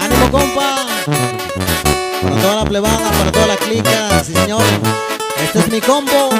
Ánimo, compa. Para toda la plebada, para toda la clica, sí señor. Este es mi combo.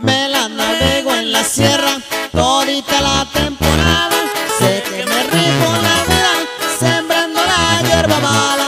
Me la navego en la sierra todita la temporada. Sé que me rifo la vida sembrando la hierba mala,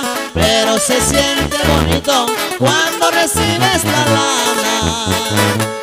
se siente bonito cuando recibes la lana.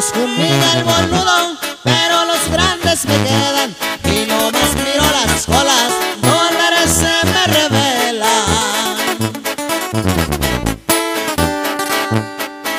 Fumiga el boludo, pero los grandes me quedan. Y no más miro las colas, dólares se me revelan.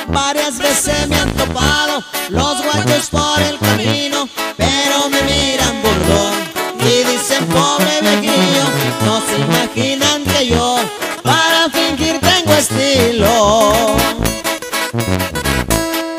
Varias veces me han topado los guachos por el camino, pero me miran burdón y dicen pobre viejillo, no se imaginan que yo para fingir tengo estilo.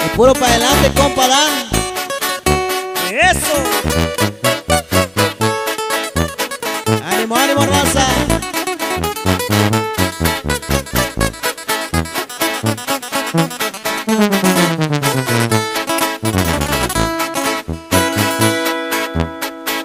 Y puro para adelante, compa Dan. Eso. Ánimo, ánimo, raza.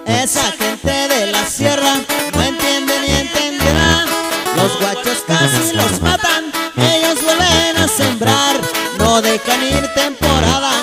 Esa gente de la sierra no entiende ni entenderá. Los guachos casi los matan, ellos vuelven a sembrar. No dejan ir temporada,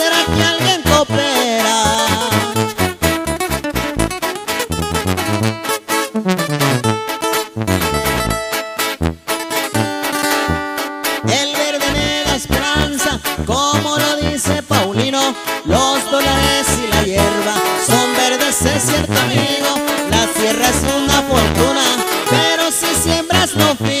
Como lo dice Paulino, los dólares y la hierba son verdes, es cierto amigo. La tierra es una fortuna, pero si siembras no fías.